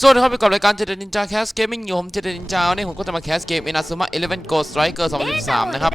สวัสดีครับไปกับรายการเจเดนินจาแคสเกมมิ่งอยู่ผมเจเดนินจาวันนี้ผมก็จะมาแคสเกมเอนาซูมาเอเลเวนโกสไตรเกอร์2013 นะครับ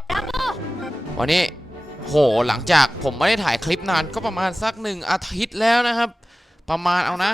วันนี้โหหลังจากผมไม่ได้ถ่ายคลิปนานก็ประมาณสักหนึ่งอาทิตย์แล้วนะครับ ประมาณเอานะ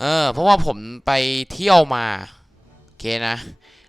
เออ เพราะว่าผมไปเที่ยวมา โอเคนะ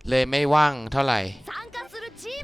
เลยไม่ว่างเท่าไหร่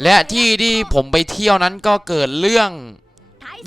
และที่ที่ผมไปเที่ยวนั้นก็เกิดเรื่อง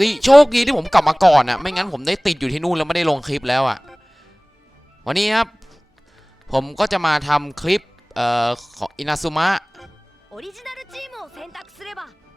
ดีโชคดีที่ผมกลับมาก่อนอะไม่งั้นผมได้ติดอยู่ที่นู่นแล้วไม่ได้ลงคลิปแล้วอะ วันนี้ครับ ผมก็จะมาทำคลิปเอ่อของอินาซุมะ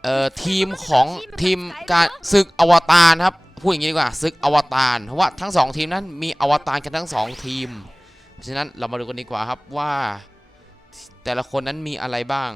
เอ่อทีมของทีมการศึกอวตารครับพูดอย่างนี้ดีกว่าศึกอวตารเพราะว่าทั้ง 2 ทีมนั้นมีอวตารกันทั้ง 2 ทีม เพราะฉะนั้นเรามาดูกันดีกว่าครับว่าแต่ละคนนั้นมีอะไรบ้าง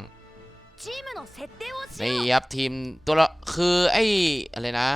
นี่ครับทีมตัวละคือไอ้อะไรนะ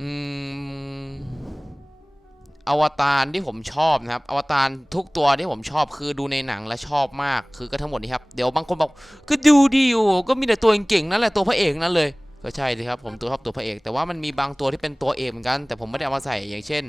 อืม อวตารที่ผมชอบนะครับ อวตารทุกตัวที่ผมชอบคือดูในหนังและชอบมาก คือก็ทั้งหมดนี้ครับ เดี๋ยวบางคนบอกก็ดูดีอยู่ก็มีแต่ตัวเก่งๆนั่นแหละตัวพระเอกนั่นเลย ก็ใช่สิครับผมตัวชอบตัวพระเอก แต่ว่ามันมีบางตัวที่เป็นตัวเอกเหมือนกัน แต่ผมไม่ได้เอามาใส่อย่างเช่น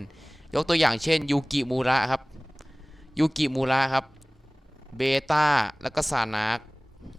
ยกตัวอย่างเช่นยูกิมูระครับยูกิมูระครับเบต้าแล้วก็ซานัก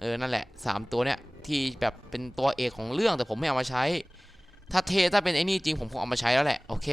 เออนั่นแหละสามตัวเนี่ยที่แบบเป็นตัวเอกของเรื่องแต่ผมไม่เอามาใช้ ถ้าเทถ้าเป็นไอ้นี่จริงผมคงเอามาใช้แล้วแหละโอเค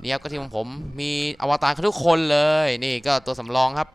นี่ครับก็ทีมของผมมีอวตารทุกคนเลยนี่ก็ตัวสำรองครับ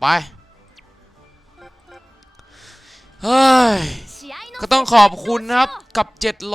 ไปเฮ้ยก็ต้องขอบคุณนะครับกับ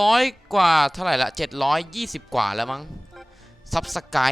700 กว่าเท่าไหร่ละ 720 กว่าแล้วมั้งซับสไคร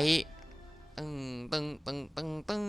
ตึงตึงตึงตึงตึง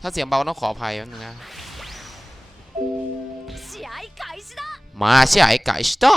ถ้าเสียงเบาต้องขออภัยนึงนะมาเสียไอ้ไก่สตอ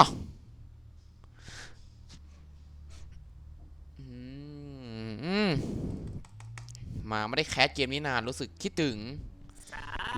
ไม่ได้แคสเกมนี้นานรู้สึกคิดถึง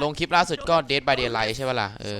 ลงคลิปล่าสุดก็ Dead by Daylight ใช่ปะล่ะเออ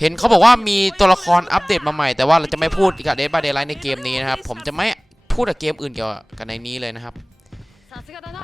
เห็นเขาบอกว่ามีตัวละครอัปเดตมาใหม่ แต่ว่าเราจะไม่พูดกับ Dead by Daylight ในเกมนี้นะครับ ผมจะไม่พูดกับเกมอื่นเกี่ยวกับในนี้เลยนะครับ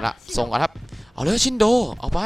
ละส่งก่อนครับ เอาเลยชินโด เอาไป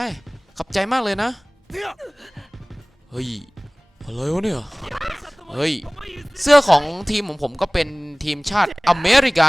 ขับใจมากเลยนะ เฮ้ยอะไรวะเนี่ย เฮ้ย เสื้อของทีมของผมก็เป็นทีมชาติอเมริกา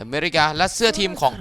อเมริกาและเสื้อทีมของ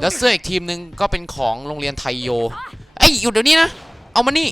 และเสื้ออีกทีมหนึ่งก็เป็นของโรงเรียนไทโยไอ้หยุดเดี๋ยวนี้นะ เอามานี่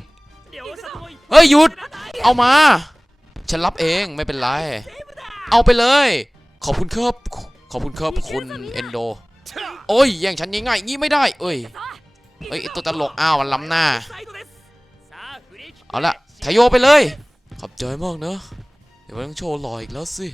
เฮ้ยหยุด เอามา ฉันรับเองไม่เป็นไร เอาไปเลย ขอบคุณครับขอบคุณครับคุณเอนโด โอ้ยแย่งฉันง่ายๆงี้ไม่ได้ เอ้ยเอ้ยตัวตลกอ้าวันล้ำหน้า เอาละไทโยไปเลย ขอบใจมากเนอะเดี๋ยวต้องโชว์หล่ออีกแล้วสิ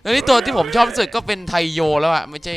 แล้วนี่ตัวที่ผมชอบที่สุดก็เป็นไทโยแล้วอะไม่ใช่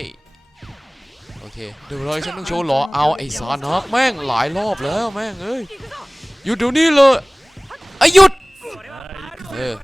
โอเคเดี๋ยวเลยฉันต้องโชว์หล่อเอาไอ้สานักแม่งหลายรอบแล้วแม่งเอ้ยหยุดเดี๋ยวนี้เลยไอ้หยุดเออ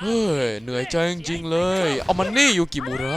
เฮ้ยเหนื่อยใจจริงๆเลย เอามันนี่อยู่กิมูระ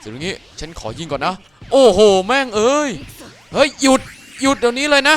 เสร็จอย่งงี้ฉันขอยิงก่อนนะ โอ้โห แม่งเอ้ย เฮ้ย หยุด หยุดเดี๋ยวนี้เลยนะ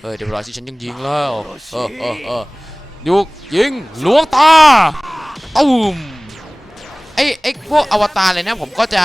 เฮ้ย เดี๋ยวเวลาที่ฉันยังยิงแล้ว เออเออเออ ยุกยิงหลวงตาตุ้มไอ้ไอ้พวกอวตารเลยนะผมก็จะ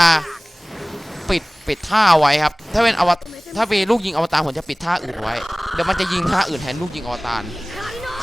ปิดปิดท่าไว้ครับ ถ้าเป็นอวตถ้าเป็นลูกยิงอวตารผมจะปิดท่าอื่นไว้ เดี๋ยวมันจะยิงท่าอื่นแทนลูกยิงอวตาร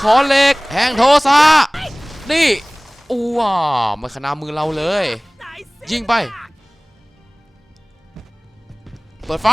ขอเล็กแห่งโทสะนี่อ้วมาขนามือเราเลย ยิงไป เปิดไฟ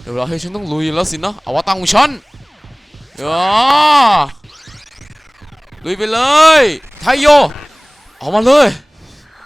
เดี๋ยวเราให้ฉันต้องลุยแล้วสินะอวตารของฉันอย่า ลุยไปเลยไทโยออกมาเลย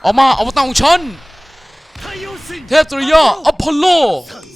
ออกมาอวตารของฉันเทพสุริยะอพอลโล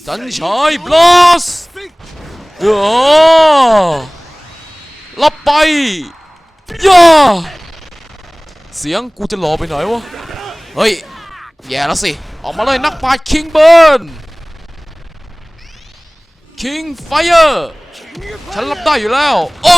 สัญชัยบลัสเดี๋ยวรับไปย่าเสียงกูจะหล่อไปไหนวะเฮ้ยแย่แล้วสิ ออกมาเลยนักปราชญ์คิงเบิร์นคิงไฟเออร์ ฉันรับได้อยู่แล้วเอ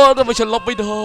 อทำไมฉันรับไม่ได้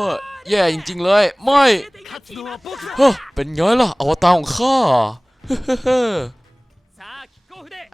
แย่จริงๆเลย ไม่เฮ้เป็นไงล่ะอวตารของข้า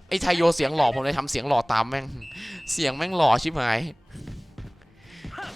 ไอ้ไทโยเสียงหล่อผมเลยทำเสียงหล่อตามแม่ง เสียงแม่งหล่อชิบหาย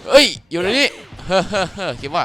เฮ้ย อยู่ในนี้เฮ้อเฮ้อเฮ้อคิดว่า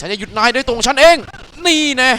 ฉันจะหยุดนายด้วยตรงฉันเอง นี่แน่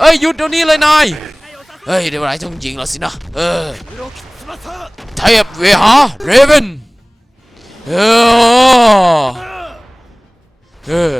เอ้ยหยุดเดี๋ยวนี้เลยนายเฮ้ยเดี๋ยวไรต้องยิงแล้วสินะเออ เทพเวหาเรเวนเออเออ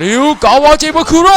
ริวกาวาจิบะคุโร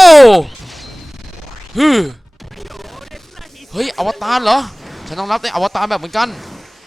ฮึเฮ้ยอวตารเหรอ ฉันต้องรับในอวตารแบบเหมือนกัน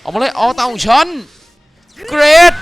เอามาเลยอวตารของฉัน เกรด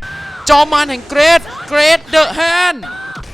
จอมมารแห่งเกรด เกรดเดอะแฮน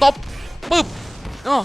ตบปึ๊บอ้อ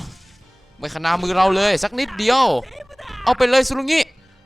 ไม่ขนามือเราเลย สักนิดเดียว เอาไปเลยสุรุงิ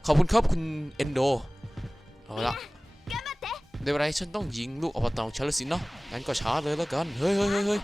ขอบคุณครับคุณเอนโด เอาละเดี๋ยวไรฉันต้องยิงลูกอวตารฉันแล้วสินเนาะงั้นก็ช้าเลยแล้วกัน เฮ้ยเฮ้ยเฮ้ย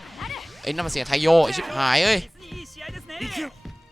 ไอ้นั่นมันเสียงไทโยไอชิบหายเอ้ย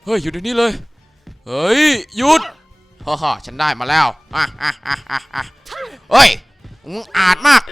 เฮ้ยอยู่เดี๋ยวนี้เลย เฮ้ยหยุดฮ่าฮ่าฉันได้มาแล้วอะอะอะอะเฮ้ย มึงอาจมาก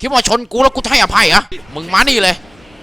คิดว่าชนกูแล้วกูให้อภัยเหรอ มึงมานี่เลย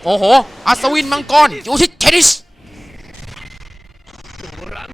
โอ้โห อัศวินมังกรยู่ที่เทนนิส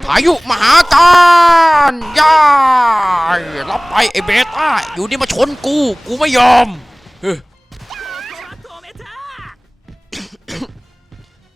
พายุมหาการย่ารับไปไอเบต้า อยู่นี่มาชนกู กูไม่ยอม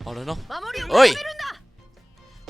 เอาเลยเนาะเฮ้ย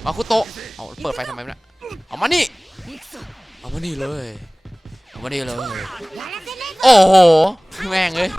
มาคุโตะเอาเปิดไฟทำไมเนี่ยเอามานี่ เอามานี่เลย เอามานี่เลย โอ้โห แม่งเลย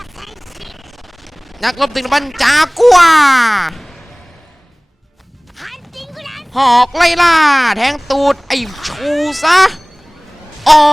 นักรบตึงบันจากัว หอกไล่ล่า แทงตูด ไอ้ชูซะอ้อ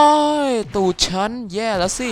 ยตูดฉันแย่แล้วสิ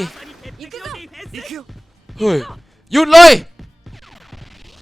เฮ้ย หยุดเลย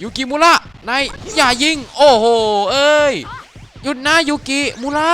ยูกิมูระนายอย่ายิง โอ้โห เอ้ย หยุดนะยูกิมูระ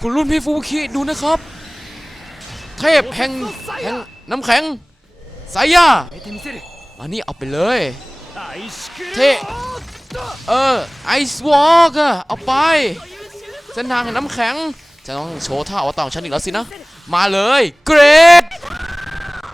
คุณรุ่นพี่ฟูคิดูนะครับ เทพแห่งแห่งน้ำแข็งสายยาอันนี้เอาไปเลย เท เออไอซ์วอล์กเอาไป เส้นทางแห่งน้ำแข็ง จะต้องโชว์ท่าอวตารของฉันอีกแล้วสินะ มาเลยเกรด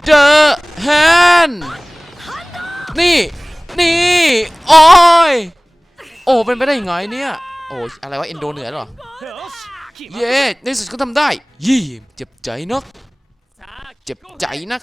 เจอแฮนนี่ นี่โอ้ยโอ้เป็นไปได้ยังไงเนี่ย โอ้อะไรวะเอ็นโดเหนือหรอ เย้ในสุดก็ทำได้ ยี่เจ็บใจนักเจ็บใจนัก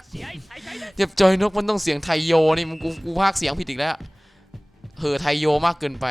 เจ็บใจนักมันต้องเสียงไทยโยนี่มึงกูกูพากเสียงผิดอีกแล้ว เหอไทยโยมากเกินไป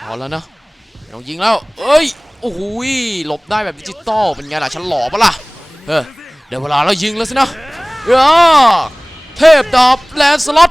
เอาแล้วเนะลองยิงแล้วเอ้ยโอ้โหหลบได้แบบดิจิตอลเป็นไงล่ะฉันหล่อปะล่ะเออเดี๋ยวเวลาเรายิงแล้วสินะย่าเทพดาบแลนสล็อต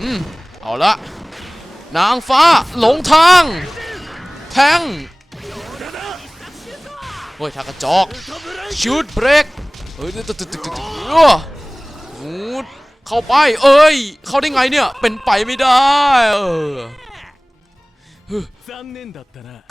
อืมเอาละนางฟ้าหลงทาง แทงเฮ้ยทากระจอกชูดเบรกเฮ้ยตึ๊ดตึ๊ดตึ๊ดตึ๊ดตึ๊ดอ้อหูด เข้าไป เอ้ย เข้าได้ไงเนี่ย เป็นไปไม่ได้ เออ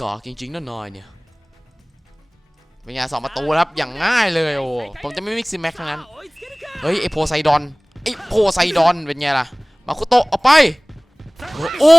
กากจริงๆนะนอยเนี่ยเป็นไงสองประตูครับ อย่างง่ายเลยโอ้ ผมจะไม่มิกซิแม็กทั้งนั้น เฮ้ย ไอโพไซดอน ไอโพไซดอน เป็นไงล่ะ มาคุโตเอาไป โอ้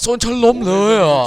โซนฉันล้มเลยอะ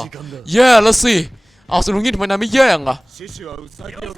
แย่ละสิ เอาสนุกงี้ทำไมนายไม่แย่งอะ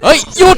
เฮ้ย หยุด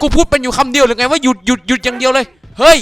กูพูดเป็นอยู่คำเดียวหรือไงว่าหยุดหยุดหยุดอย่างเดียวเลย เฮ้ย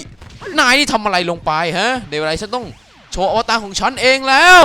นายนี่ทำอะไรลงไปฮะเดี๋ยวอะไรฉันต้องโชว์อวตารของฉันเองแล้ว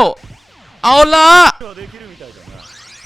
เอาละ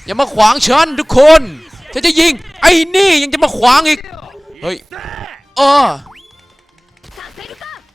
อย่ามาขวางฉันทุกคนฉันจะยิง ไอ้นี่ยังจะมาขวางอีกเฮ้ยเออ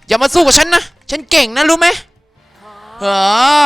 อย่ามาสู้กับฉันนะฉันเก่งนะรู้ไหมเอ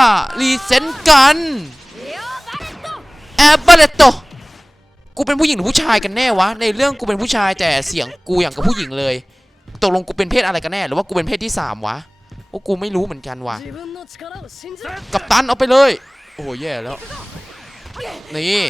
อรีเซนกันแอบบาเลตโตกูเป็นผู้หญิงหรือผู้ชายกันแน่วะ ในเรื่องกูเป็นผู้ชายแต่เสียงกูอย่างกับผู้หญิงเลย ตกลงกูเป็นเพศอะไรกันแน่ หรือว่ากูเป็นเพศที่สามวะโอ้กูไม่รู้เหมือนกันวะกับตันเอาไปเลย โอ้ยแย่แล้ว นี่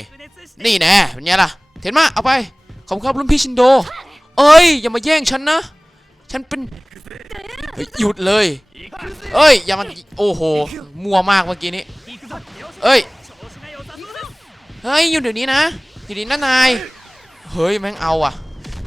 นี่แน่เป็นไงล่ะ เทนมาเอาไป ขอบคุณครับรุ่นพี่ชินโด เอ้ย อย่ามาแย่งฉันนะ ฉันเป็นหยุดเลย เอ้ย อย่ามาโอ้โห มัวมากเมื่อกี้นี้ เอ้ย เฮ้ย อยู่เดี๋ยวนี้นะอยู่ดีนะนาย เฮ้ย แม่งเอาอะ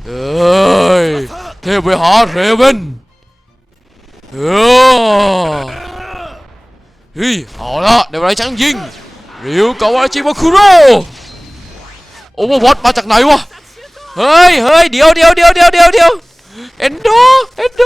เอ้ยเทพวิหาเรเวนเออฮ้ยเอาละเดี๋ยวไรช่างยิงริวกาวาจิมคุโร่โอเวอร์วอตมาจากไหนวะเฮ้ยเฮ้ยเดี๋ยวเดี๋ยวเดี๋ยวเดี๋ยวเดี๋ยวเดี๋ยวเอ็นโดเอ็นโด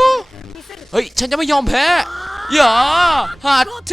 เฮ้ยฉันจะไม่ยอมแพ้อย่าหัดเท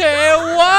วะ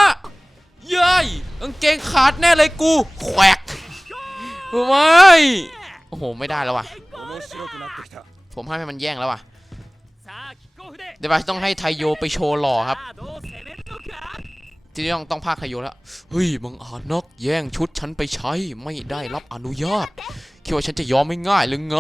ยัยกางเกงขาดแน่เลยกูแขวกไม่โอ้โหไม่ได้แล้วว่ะ ผมให้มันแย่งแล้วว่ะเดี๋ยวต้องให้ไทโยไปโชว์หล่อครับที่ต้องต้องภาคไทโยแล้วเฮ้ยมึงอาจนกแย่งชุดฉันไปใช้ไม่ได้รับอนุญาตคิดว่าฉันจะยอมไม่ง่ายหรือไง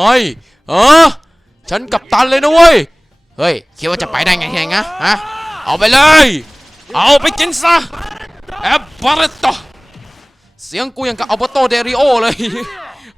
เออฉันกับตันเลยนะเว้ยเฮ้ยคิดว่าจะไปได้ไงไงนะฮะเอาไปเลย เอาไปจินซะแอบบาร์เรตเสียงกูยังกับอัลเบโตเดริโอเลย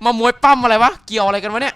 มามวยปั้มอะไรวะ เกี่ยวอะไรกันวะเนี่ย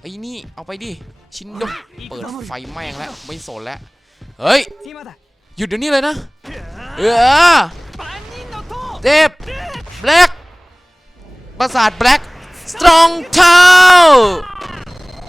ไอ้นี่เอาไปดิ ชินโดเปิดไฟแม่งแล้ว ไม่สนแล้ว เฮ้ย หยุดเดี๋ยวนี้เลยนะ เออเจ็บแบล็กประสาทแบล็กสตรองเท้า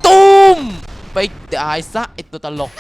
ตุ้ม ไปตายซะไอตัวตลก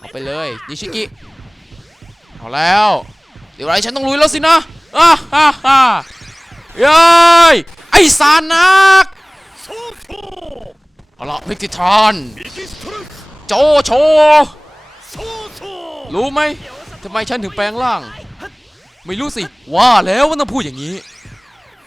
เอาไปเลยดิชิกิเอาแล้ว เดี๋ยวไรฉันต้องลุยแล้วสินะอ้าฮ่าฮ่า ย้ยไอสานักเอาละมิกติทอนโจโช รู้ไหมทำไมฉันถึงแปลงร่าง ไม่รู้สิ ว่าแล้วว่าต้องพูดอย่างนี้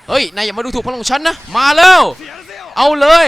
เฮ้ย นายอย่ามาดูถูกพลังฉันนะ มาแล้ว เอาเลย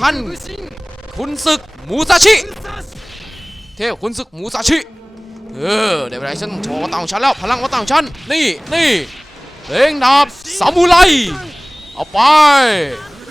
ท่าน คุณศึกมูซาชิ เทพคุณศึกมูซาชิ เออเดี๋ยวไรฉันโชว์ว่าต่างฉันแล้ว พลังว่าต่างฉัน นี่นี่เพลงดาบ ซามูไร เอาไป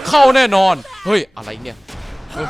เข้าแน่นอน เฮ้ย อะไรเนี่ย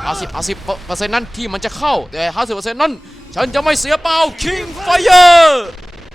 ห้าสิบห้าสิบเปอร์เซ็นต์นั้นที่มันจะเข้า แต่ห้าสิบเปอร์เซ็นต์นั้น ฉันจะไม่เสียเปล่า King Fire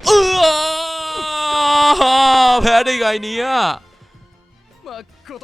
เออแพ้ได้ไงเนี่ย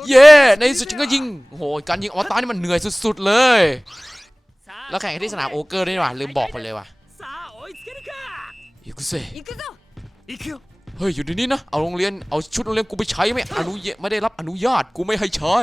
เย่ในที่สุดฉันก็ยิง โอ้โห การยิงอวตารนี่มันเหนื่อยสุดๆเลย さあ แล้วแข่งกันที่สนามโอเกอร์ด้วยนี่หว่าลืมบอกไปเลยว่ะ さあ追いつけるか อีกุเซ 行くぞ行くよ เฮ้ยอยู่ดีนี้นะเอาโรงเรียนเอาชุดโรงเรียนกูไปใช้ไม่อนุญาตไม่ได้รับอนุญาตกูไม่ให้ใช้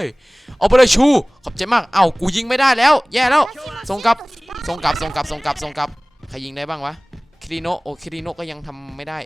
เอาไปเลยชูขอบใจมากเอ้ากูยิงไม่ได้แล้ว แย่แล้วส่งกลับส่งกลับส่งกลับส่งกลับส่งกลับใครยิงได้บ้างวะคิริโนโอคิริโนก็ยังทำไม่ได้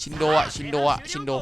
ชินโดะชินโดะชินโด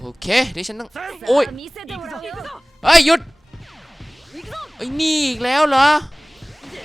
โอเคเดี๋ยวฉันต้องโอ้ยเฮ้ยหยุดไอ้นี่อีกแล้วเหรอ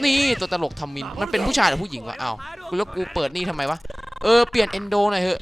นี่ตัวตลกทำมิน มันเป็นผู้ชายหรือผู้หญิงวะเอ้าแล้วกูเปิดนี่ทำไมวะ เออ เปลี่ยนเอนโดหน่อยเถอะ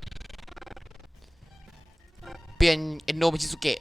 ปียนเอนโนมิชิสุเกะ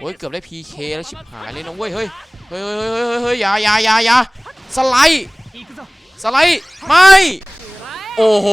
โอ้ยเกือบได้พีเคแล้วชิบหายเลยนะเว้ยเฮ้ยเฮ้ยเฮ้ยเฮ้ยอย่ายายายาสไลด์สไลด์ไม่โอ้โห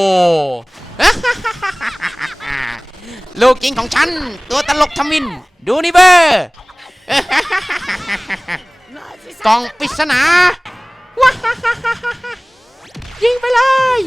โลูกยิงของฉัน ตัวตลกทมิน ดูนี่เบอร์กล่องปริศนาว้ายิงไปเลย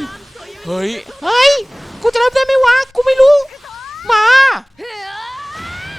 เฮ้ย เฮ้ย กูจะรับได้ไหมวะ กูไม่รู้ มา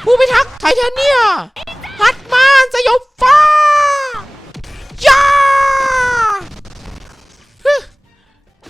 ผู้พิทักษ์ไทเทเนียฮัดมาสยบฟ้าย่าฮึ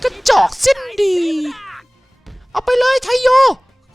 กระจอกสิ้นดี เอาไปเลยไทโย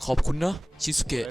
ขอบคุณนะชิสุเกะ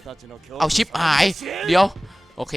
เอาชิปหาย เดี๋ยว โอเค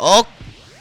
โอ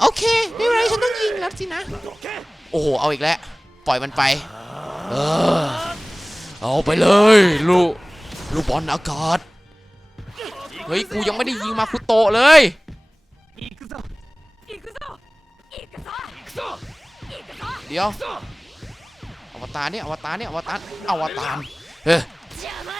โอเค ไม่เป็นไรฉันต้องยิงแล้วสินะ โอ้โห เอาอีกแล้ว ปล่อยมันไป เออ เอาไปเลย ลูก ลูกบอลอากาศ เฮ้ย กูยังไม่ได้ยิงมาคุโตเลย เดี๋ยว อวตารเนี่ย อวตารเนี่ย อวตาร อวตาร เฮ้ย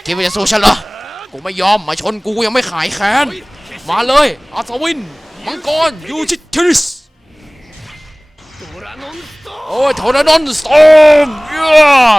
คิดว่าจะสู้ฉันเหรอ กูไม่ยอม มาชนกูยังไม่ขายแค้น มาเลยอัศวิน มังกร ยูชิทิสโอ้ยโทรนอนสโตม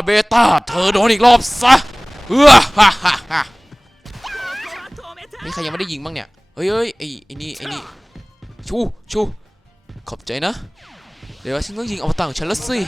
เบต้า เธอโดนอีกรอบซะเออฮ่าฮ่าฮ่า นี่ใครยังไม่ได้ยิงบ้างเนี่ย เฮ้ยเฮ้ยไอ้ไอ้นี่ไอ้นี่ชูชูขอบใจนะ เดี๋ยวฉันต้องยิงอวตารของฉันแล้วสิ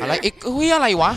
อะไรเอ็กเฮ้ยอะไรวะ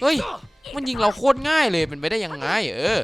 เฮ้ย มันยิงเราโคตรง่ายเลยเป็นไปได้ยังไงเออ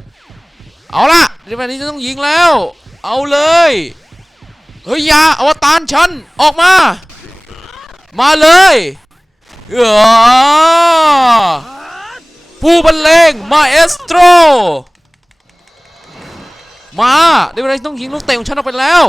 เอาละเดี๋ยววันนี้จะต้องยิงแล้ว เอาเลย เฮ้ยอยาอวตารฉันออกมา มาเลยเออผู้บรรเลงมาเอสโตร มาเดววันนี้ต้องยิงลูกเตะของฉันออกไปแล้ว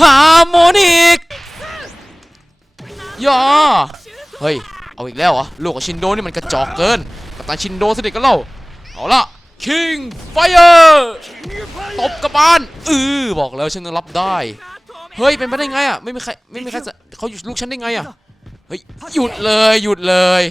ฮาร์โมนิกย่าเฮ้ย เอาอีกแล้วเหรอ ลูกของชินโดนี่มันกระจอกเกิน กัปตันชินโดสนิทกันเล่าเอาละ King Fire ตบกระบาลอือบอกแล้วฉันรับได้ เฮ้ย เป็นไปได้ไงอะ ไม่มีใคร ไม่มีใครเขาหยุดลูกฉันได้ไงอะ เฮ้ย หยุดเลย หยุดเลย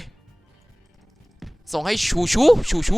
ส่งให้ชูชูชูชู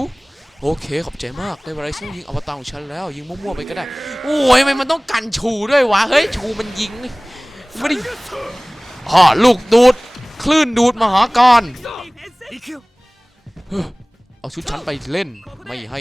โอเคขอบใจมากได้เวไรซึ่งยิงอวตารของฉันแล้ว ยิงมั่วๆไปก็ได้ โอ้ยมันมันต้องกันชูด้วยวะ เฮ้ย ชูมันยิงไม่ได้อ๋อลูกดูด คลื่นดูดมหากรเอาชุดฉันไปเล่น ไม่ให้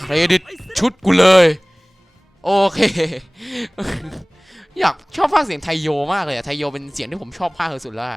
เครดิตชุดกูเลย โอเค อยากชอบภาคเสียงไทโยมากเลยอะไทโยเป็นเสียงที่ผมชอบภาคสุดแล้ว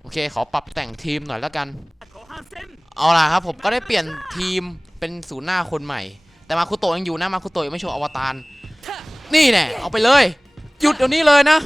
โอเค ขอปรับแต่งทีมหน่อยแล้วกัน เอาล่ะครับผมก็ได้เปลี่ยนทีมเป็นศูนย์หน้าคนใหม่ แต่มาคุโตยังอยู่นะมาคุโตยังไม่โชว์อวตารนี่แน่เอาไปเลยหยุดเดี๋ยวนี้เลยนะ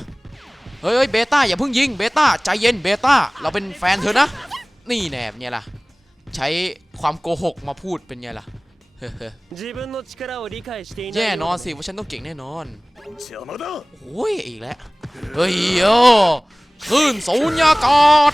เฮ้ยเบต้าอย่าเพิ่งยิงเบต้าใจเย็นเบต้าเราเป็นแฟนเธอนะ นี่แน่เนี่ยล่ะ ใช้ความโกหกมาพูดเป็นไงล่ะแย่นอนสิว่าฉันต้องเก่งแน่นอนโอ้ยอีกแล้วเฮ้ยโยคลื่นสูญญากาศ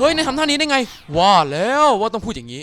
เฮ้ยนายทำท่านี้ได้ไง ว่าแล้วว่าต้องพูดอย่างนี้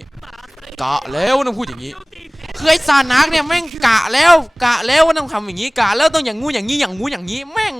กะแล้วว่าต้องพูดอย่างนี้เคยสานักเนี่ยแม่งกะแล้วกะแล้วว่าต้องทำอย่างนี้กะแล้วต้องอย่างงูอย่างนี้อย่างงูอย่างนี้แม่ง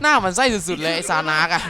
หน้ามันไส้สุดๆเลยไอ้านักอะ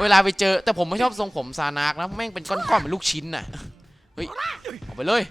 เวลาไปเจอแต่ผมไม่ชอบทรงผมสานักนะแม่งเป็นก้อนๆเหมือนลูกชิ้นน่ะเฮ้ยออกไปเลย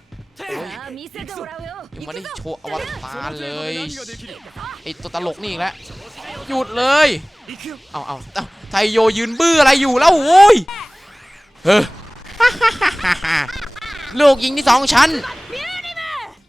ยังไม่ได้โชว์อวตารเลยไอตัวตลกนี่อีกแล้วหยุดเลยเอาเอาเอา ไทโยยืนบื้ออะไรอยู่แล้วโอ้ยเฮ้อลูกยิงที่สองชั้น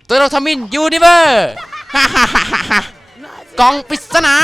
ตัวเราทมินยูนิเวอร์กองปริศนา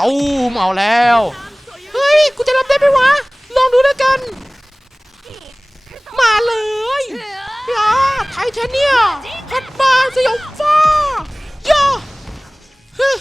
ตู้มเอาแล้ว เฮ้ย กูจะรับได้ไหมวะ ลองดูแล้วกัน มาเลยย่าไทเทเนียพัดบาสยองฟ้าย่าเฮ้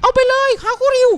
เอาไปเลยคาคุริว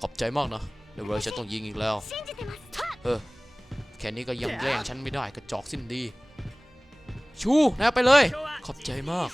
ขอบใจมากนะเดี๋ยวเราจะต้องยิงอีกแล้ว เออ แค่นี้ก็ยังแย่งฉันไม่ได้กระจอกสิ้นดี ชูนะไปเลย ขอบใจมาก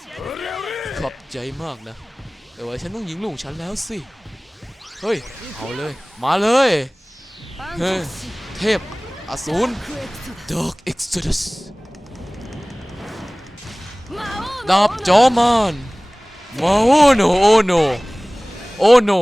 ขอบใจมากนะเดี๋ยวฉันต้องยิงลุงฉันแล้วสิ เฮ้ย เอาเลย มาเลยเฮ้ยเทพอสูร Dark Exodus ดาบจอมันมาโอโนโอโน โอ้โน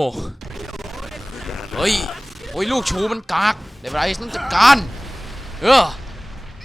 เฮ้ยโอ้ยลูกชูมันกากเดบไรส์ต้องจัดการเออ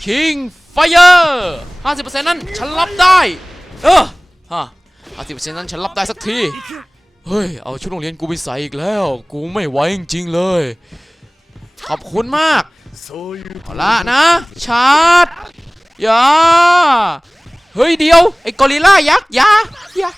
คิงไฟเออร์ห้าสิบเปอร์เซ็นต์นั้นฉันรับได้ เออฮะห้าสิบเปอร์เซ็นต์นั้นฉันรับได้สักที เฮ้ย เอาชุดโรงเรียนกูไปใส่อีกแล้ว กูไม่ไหวจริงๆเลย ขอบคุณมากเอาละนะ ชาร์จอย่า เฮ้ยเดียว ไอ้กอริล่ายักษ์ยายา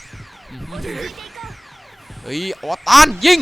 ฮ้ยอวตารยิง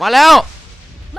มาแล้ว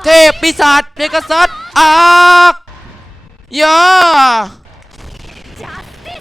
เทพปีศาจเพกาซัสอากอย่า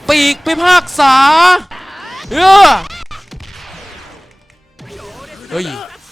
ปีกพิพากษาเออเฮ้ย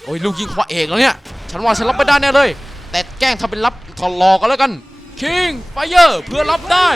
โอ้ยลูกยิงพระเอกแล้วเนี่ย ฉันว่าฉันรับไม่ได้แน่เลย แต่แกล้งทำเป็นรับทอรอกันแล้วกัน คิงไฟเยอร์เพื่อรับได้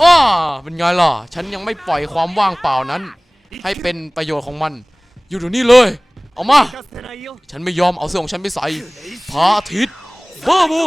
อ้อเป็นไงล่ะ ฉันยังไม่ปล่อยความว่างเปล่านั้น ให้เป็นประโยชน์ของมัน อยู่เดี๋ยวนี้เลย เอามา ฉันไม่ยอมเอาเสื้อของฉันไปใส่พระอาทิตย์บ้าบู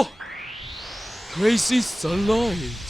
crazy sunlight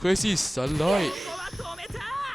crazy sunlight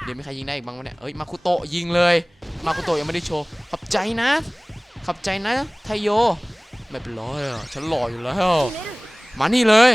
เดี๋ยวมีใครยิงได้อีกบ้างวะเนี่ย เอ้ย มาคุโตะยิงเลย มาคุโตะยังไม่ได้โชว์ขับใจนะขับใจนะ ไทโย ไม่เป็นไรอะฉันหล่ออยู่แล้ว มานี่เลย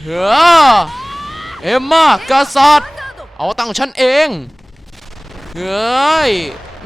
เฮ้อเอ็มมากษัตริย์เอาตังฉันเอง เฮ้ย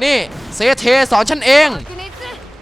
นี่เซเทสอนฉันเอง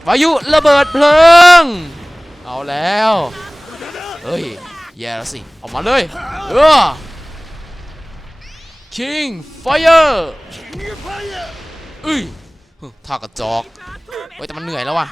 วายุระเบิดเพลิง เอาแล้วเฮ้ยแย่แล้วสิออกมาเลยเออ King Fire อุ้ยท่ากระจอกเฮ้ยแต่มันเหนื่อยแล้วว่ะ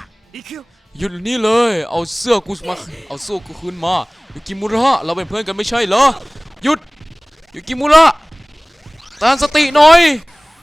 หยุดนี่เลย เอาเสื้อกูมา เอาเสื้อกูคืนมายูกิมุระเราเป็นเพื่อนกันไม่ใช่เหรอ หยุดอยูกิมุระตั้งสติหน่อย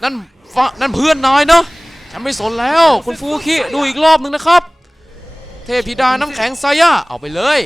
นั่น ฟ้นั่นเพื่อนนายเนาะฉันไม่สนแล้ว คุณฟูคิดูอีกรอบหนึ่งนะครับ เทพธิดาน้ำแข็งไซยะเอาไปเลย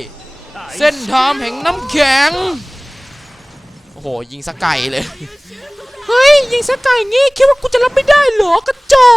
เส้นทามแห่งน้ำแข็ง โอ้โห ยิงสะไก่เลย เฮ้ย ยิงสะไก่งี้คิดว่ากูจะรับไม่ได้เหรอกระจอ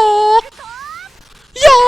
หยอ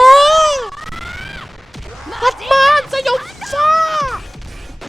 หัดมานสยบฟ้า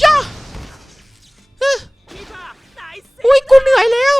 ย่าอุ้ยกูเหนื่อยแล้ว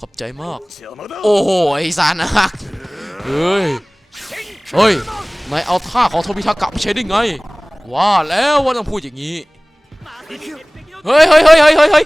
ขอบใจมาก โอ้โห ไอซานักเฮ้ย เฮ้ยนายเอาท่าของโทบิทากะไปใช้ได้ไง ว่าแล้วว่าต้องพูดอย่างนี้เฮ้ยเฮ้ยเฮ้ยเฮ้ยเฮ้ยเฮ้ย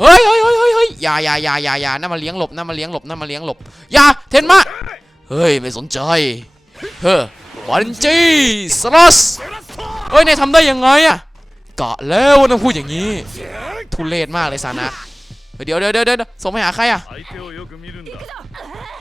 เฮ้ยเฮ้ยเฮ้ยเฮ้ยอย่าอย่าอย่าอย่าอย่าน่ามาเลี้ยงหลบน่ามาเลี้ยงหลบน่ามาเลี้ยงหลบ อย่า เทนมา เฮ้ย ไม่สนใจ เฮ้อบันจีสลัสเฮ้ยนายทำได้ยังไงอะกะแล้วว่าต้องพูดอย่างนี้ ทุเรศมากเลยซานะ เดี๋ยวเดี๋ยวเดี๋ยวส่งไปหาใครอะ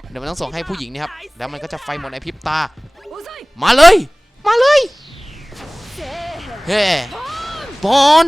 เดี๋ยวมันต้องส่งให้ผู้หญิงนี่ครับ แล้วมันก็จะไฟหมดไอพิบตา มาเลย มาเลย เฮ้บอล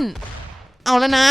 เอาแล้วนะ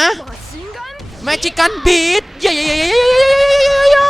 แมจิกันบีดเย่เย่เย่เย่เย่เย่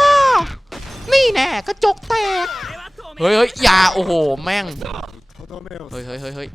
นี่แน่กระจกแตก เฮ้ยเฮ้ยยาโอ้โห แม่ง เฮ้ยเฮ้ยเฮ้ยเฮ้ย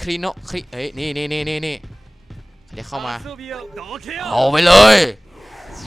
คริโนคริเฮ้ย นี่นี่นี่นี่นี่เดี๋ยวเข้ามา เอาไปเลย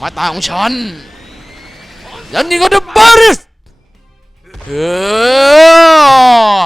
มาตาของฉันยันนี่ก็เดบาริสเออ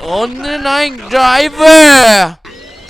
โอนี่นายไดรเวอร์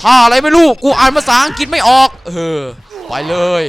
ท่าอะไรไม่รู้ กูอ่านภาษาอังกฤษไม่ออก เออ ไปเลย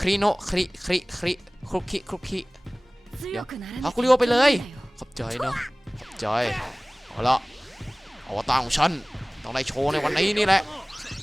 คริโนคริคริคริครุกคิครุกคิเดี๋ยวเอาคุริโอไปเลย ขอบใจเนาะขอบใจ เอาละอวตารของฉัน ต้องได้โชว์ในวันนี้นี่แหละ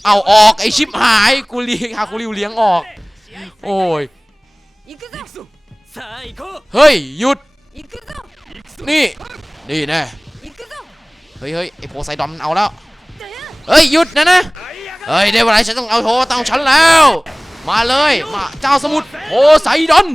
เอาออกไอชิปหายกูรีฮากูริวเลี้ยงออก โอ้ยเฮ้ยหยุดนี่นี่แน่เฮ้ยเฮ้ยไอโพไซดอมเอาแล้วเฮ้ยหยุดนะนะเฮ้ยได้เวลาฉันต้องเอาโทต้งฉันแล้ว มาเลยมาเจ้าสมุทรโพไซดอน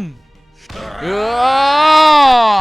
เออ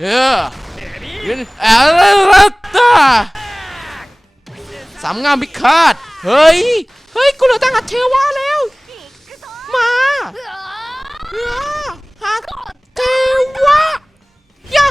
เออเออเอา สามงามพิฆาต เฮ้ย เฮ้ย กูเหลือตั้งอัจเทวะแล้ว มาฮักเทวะยะ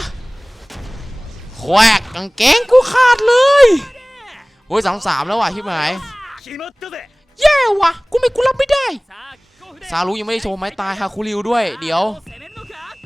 แควกกางเกงกูขาดเลยโอ้ยสามสามแล้วว่ะที่หมาย แย่ว่ะ กูไม่กูรับไม่ได้ ซารุยังไม่ได้โชว์ไม้ตายฮาคุริวด้วย เดี๋ยว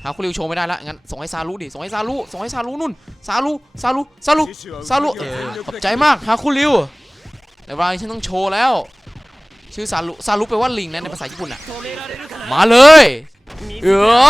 หาคุริวโชว์ไม่ได้ละงั้นส่งให้ซาลุดิส่งให้ซาลุส่งให้ซาลุนุ่นซาลุซาลุซาลุซาลุขอบใจมากหาคุริวแต่ว่าฉันต้องโชว์แล้ว ชื่อซาลุซาลุแปลว่าลิงนะในภาษาญี่ปุ่นอะมาเลยเอ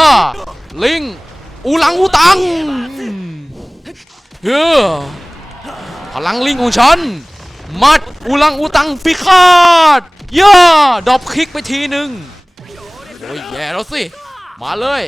อลิงอูหลังอูตังเออพลังลิงของฉันมัดอูลังอูตังฟิคาดย่าดอบคลิกไปทีหนึ่งโอ้ยแย่แล้วสิมาเลย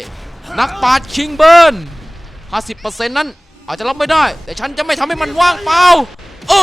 นักปราดคิงเบิร์นห้าสิบเปอร์เซ็นต์นั้นอาจจะรับไม่ได้ แต่ฉันจะไม่ทำให้มันว่างเปล่าเอ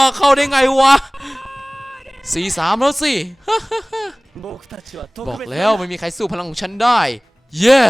อเข้าได้ไงวะสี่สามแล้วสิบอกแล้วไม่มีใครสู้พลังของฉันได้ เย้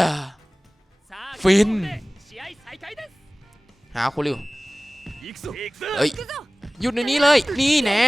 ฟิน หาคุริวเอ้ยหยุดในนี้เลย นี่แน่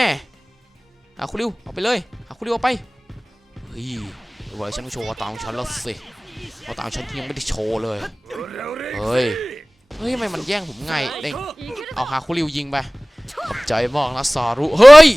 หาคุริวเอาไปเลยหาคุริวเอาไปเฮ้ย ไหวฉันโชว์ตามฉันแล้วสิเอาตามฉันที่ยังไม่ได้โชว์เลย เฮ้ย เฮ้ยทำไมมันแย่งผมไงเด้งเอาฮาคุริวยิงไปขอบใจมากนะซารุ เฮ้ย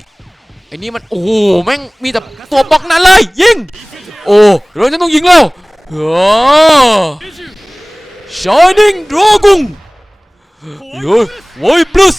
ไอ้นี่มัน โอ้แม่งมีแต่ตัวบล็อกนั้นเลย ยิง โอ้เราจะต้องยิงแล้วเออ Shining Dragon เฮ้ยโว้ยบลัส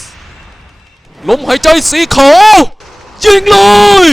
ลมหายใจสีขาวยิงเลย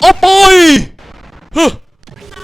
เอาไปฮ้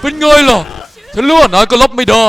เป็นไงล่ะฉันรู้ว่านายก็รับไม่ได้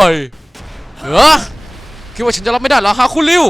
เหรอคิดว่าฉันจะรับไม่ได้เหรอฮะคุณลิว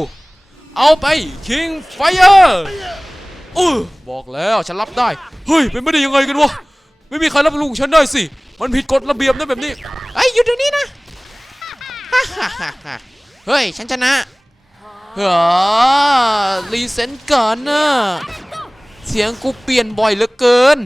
เอาไป King Fire เออบอกแล้วฉันรับได้ เฮ้ยเป็นไม่ได้ยังไงกันวะไม่มีใครรับลูกฉันได้สิ มันผิดกฎระเบียบนะแบบนี้ไอ้ยหยุดเดี๋ยวนี้นะฮ่าฮ่าฮ่าฮ่าเฮ้ยฉันชนะเฮ้อรีเซนต์กันนะเสียงกูเปลี่ยนบ่อยเหลือเกิน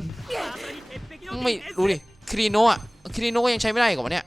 ไม่รู้ดิครีโนะอะ คิริโนะยังใช้ไม่ได้กับวะเนี่ย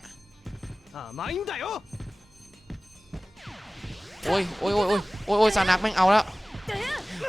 โอ้ยโอ้ยโอ้ยโอ้ยโอ้ยโอ้ยซานักแม่งเอาแล้ว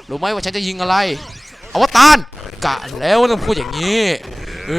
รู้ไหมว่าฉันจะยิงอะไรเอาวตานกะแล้วต้องพูดอย่างนี้เอ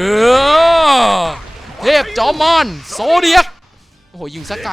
อเทพจอมอนโซเดียกโอ้โหยิงสกไก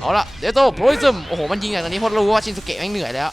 เอาละเดโต้โปรยซึมโอ้โหมันยิงอย่างนี้เพราะรู้ว่าชินสุเกะแม่งเหนื่อยแล้ว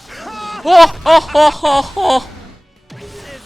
โอ้โห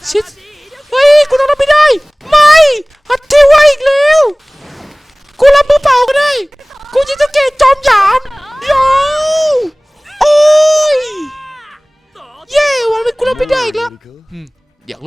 ชิด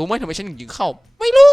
ู้ไหมทำไมฉันถึงยิงเข้า ไม่รู้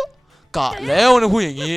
กะแล้วนะพูดอย่างนี้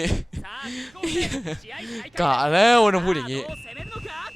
กะแล้วนะพูดอย่างนี้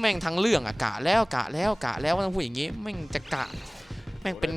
แม่งทั้งเรื่องอะกะแล้วกะแล้วกะแล้วนะพูดอย่างนี้แม่งจะกะแม่งเป็น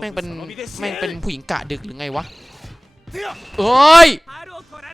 แม่งเป็นแม่งเป็นผู้หญิงกะดึกหรือไงวะเอ้ย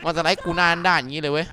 มันจะไล่กูนานด้านอย่างนี้เลยเว้ย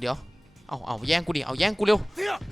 เดี๋ยวเอาเอาแย่งกูดิเอาแย่งกูเร็ว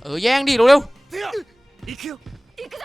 เออแย่งดิเร็วเร็ว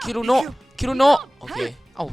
คิรุโนะคิรุโนะโอเคเอา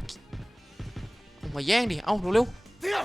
มาแย่งดิ เอาเร็วเร็ว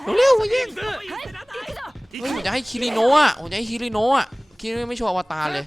เร็วเร็วมาแย่ง 行くぞはい行くぞ เฮ้ยผมจะให้คิริโนะอะผมจะให้คิริโนะอะ คิดว่าไม่โชว์อวตารเลย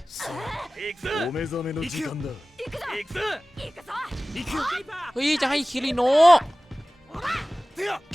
行くぞお目覚めの時間だ行くぞ行くぞ行くぞ行くよキーパ เฮ้ยจะให้คิริโนะ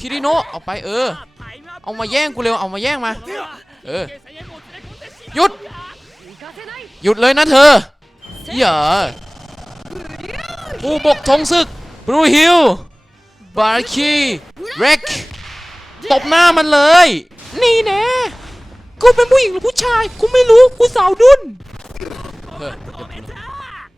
คิริโนะเอาไปเออ ータイムアップ เอามาแย่งกูเร็วเอามาแย่งมา このまま เออ 一軒さんへも連れ込んでしまうหยุด 行かせない หยุดเลยนะเธออย่าผู้บกทงศึกบรูฮิล บาร์คีเร็กตบหน้ามันเลย นี่แน่กูเป็นผู้หญิงหรือผู้ชาย กูไม่รู้ กูสาวดุน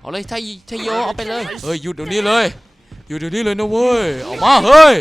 เอาเลยชายชายโยเอาไปเลย เฮ้ยหยุดเดี๋ยวนี้เลย หยุดเดี๋ยวนี้เลยนะเว้ย เอามาเฮ้ย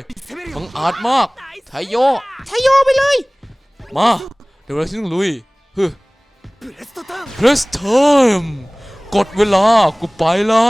บังอาดมากชายโยชายโยไปเลย มา เดี๋ยวเราซึ่งลุยเฮึเพรสเทิมกดเวลา กูไปละ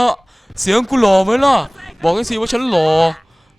เสียงกูหล่อไหมล่ะ บอกกันสิว่าฉันหล่อ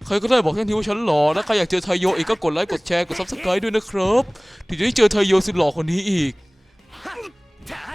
ใครก็ได้บอกฉันทีว่าฉันหล่อนะใครอยากเจอไทโยอีกก็กดไลค์กดแชร์กดซับสไครต์ด้วยนะครับถึงจะได้เจอไทโยสุดหล่อคนนี้อีก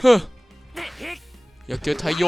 เฮ้ยอยากเจอไทโย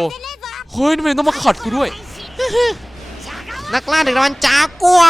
เฮ้ยทำไมต้องมาขัดกูด้วย นักล่าเด็กรันจากัว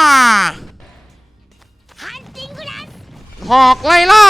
หอกไล่ล่า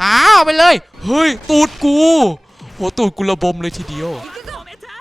ท้าไปเลย เฮ้ย ตูดกูหัวตูดกุระบมเลยทีเดียว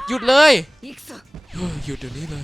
หยุดเลยหยุดเดี๋ยวนี้เลย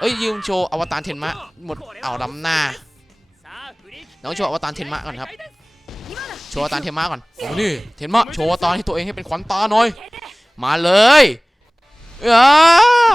เอ้ยยืมโชว์อวตารเทนมะหมดเอาดำหน้าน้องโชว์อวตารเทนมะก่อนครับโชว์อวตารเทนมะก่อนโอ้นี่เทนมะโชว์อวตารให้ตัวเองให้เป็นขวัญตาหน่อยมาเลยเออ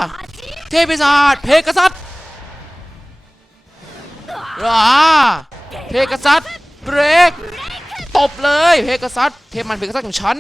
เทพศาสตร์เพกษัตริย์อาเพกษัตริย์เบรกตบเลยเพกษัตริย์เทพมันเพกษัตริย์ของฉัน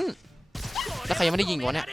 แล้วใครยังไม่ได้ยิงวะเนี่ย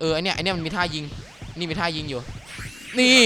เออไอเนี้ยไอเนี้ยมันมีท่ายิงนี่มีท่ายิงอยู่นี่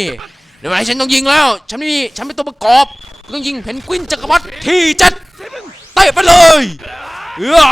เดี๋ยวไหนฉันต้องยิงแล้ว ฉันไม่มี ฉันเป็นตัวประกอบ ต้องยิงเพนกวินจักรวรรดิที่จัดเตะไปเลยเออ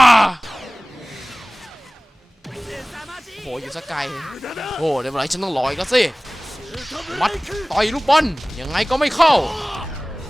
โหอยู่สกไกลโอ้เดี๋ยวไหนฉันต้องลอยก็สิ มัดต่อยลูกบอล ยังไงก็ไม่เข้า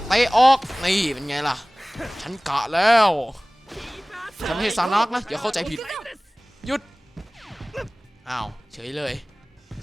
เตะออก นี่เป็นไงล่ะ ฉันกะแล้ว ฉันไม่ใช่สานักนะอย่าเข้าใจผิด หยุด อ้าว เฉยเลย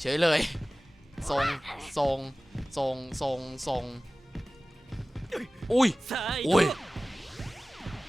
เฉยเลย ทรงทรงทรงทรงทรงอุ้ยさあโอ้ย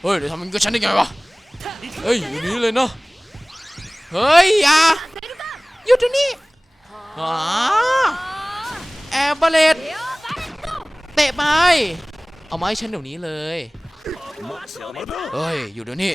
เฮ้ยเดี๋ยวทำมันกับฉันได้ไงวะเฮ้ยอยู่นี้เลยเนาะเฮ้ยอย่าหยุดเดี๋ยวนี้อ๋อแอร์เบเลตเตะไปเอามาให้ฉันเดี๋ยวนี้เลยเฮ้ยอยู่เดี๋ยวนี้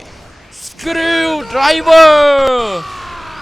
สกิลไดรเวอร์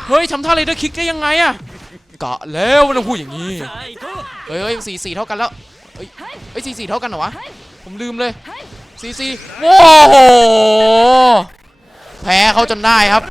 เฮ้ยทำท่าเลยเดอร์คิกได้ยังไงอะ กะแล้วไม่ต้พูดอย่างนี้เฮ้ยเฮ้ยสี่สี่เท่ากันแล้วเฮ้ยเฮ้ยสี่สี่เท่ากันเหรอวะผมลืมเลยสี่สี่โอ้โหแพ้เขาจนได้ครับ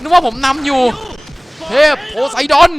นึกว่าผมนำอยู่เทพโพไซดอน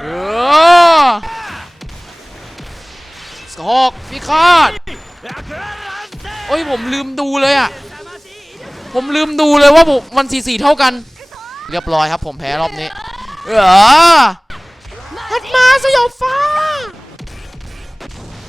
เออสกอกพิฆาตโอ้ยผมลืมดูเลยอะผมลืมดูเลยว่าผมมันสี่สี่เท่ากัน เรียบร้อยครับผมแพ้รอบนี้ เออมัดมาสยองฟ้า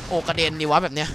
โอ้กระเด็นดีวะแบบเนี้ย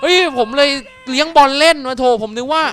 เฮ้ยผมเลยเลี้ยงบอลเล่นมาโถผมนึกว่า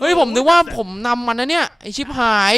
เฮ้ยผมนึกว่าผมนำมันนะเนี่ยไอชิปหาย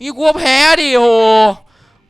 นี่กลัวแพ้ดิโห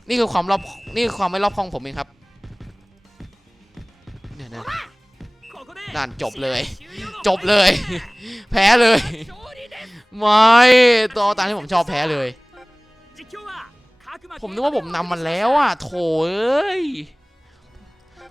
นี่คือความรอบนี่คือความไม่รอบคองผมเองครับเนี่ยนะนั่นจบเลย จบเลย แพ้เลย ไม่ตัวตามที่ผมชอบแพ้เลย ผมนึกว่าผมนำมันแล้วอะโถเอ้ย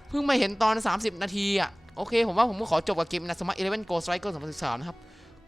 เพิ่งมาเห็นตอน 30 นาทีอะโอเค ผมว่าผมก็ขอจบกับเกมนะสมา11 Go Striker 2013นะครับ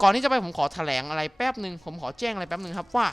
ก่อนที่จะไปผมขอแถลงอะไรแป๊บหนึ่งผมขอแจ้งอะไรแป๊บหนึ่งครับว่า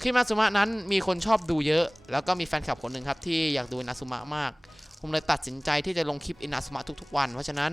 คลิปนาซุมะนั้นมีคนชอบดูเยอะ แล้วก็มีแฟนคลับคนหนึ่งครับที่อยากดูนาซุมะมาก ผมเลยตัดสินใจที่จะลงคลิปอินาซุมะทุกๆวัน เพราะฉะนั้น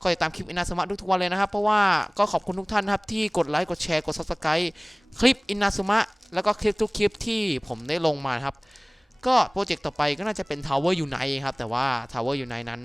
ก็ติดตามคลิปอินาซุมะทุกๆวันเลยนะครับ เพราะว่าก็ขอบคุณทุกท่านนะครับที่กดไลค์กดแชร์กด subscribe คลิปอินาซุมะแล้วก็คลิปทุกคลิปที่ผมได้ลงมาครับ ก็โปรเจกต์ต่อไปก็น่าจะเป็น Tower Unite ครับแต่ว่า Tower Unite นั้น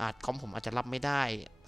อาจคอมผมอาจจะรับไม่ได้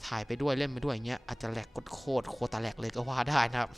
ถ่ายไปด้วยเล่นไปด้วยอย่างเงี้ยอาจจะแหลกโคตรโคตรแหลกเลยก็ว่าได้นะครับ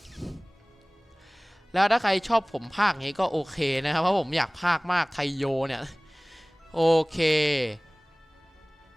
แล้วถ้าใครชอบผมภาคนี้ก็โอเคนะครับเพราะผมอยากภาคมากไทโยเนี่ย โอเค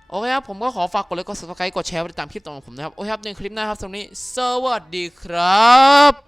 โอเคครับ ผมก็ขอฝากกดไลค์กด subscribe กดแชร์ไปติดตามคลิปต่อของผมนะครับ โอเคครับ ในคลิปหน้าครับสำหรับนี้ สวัสดีครับ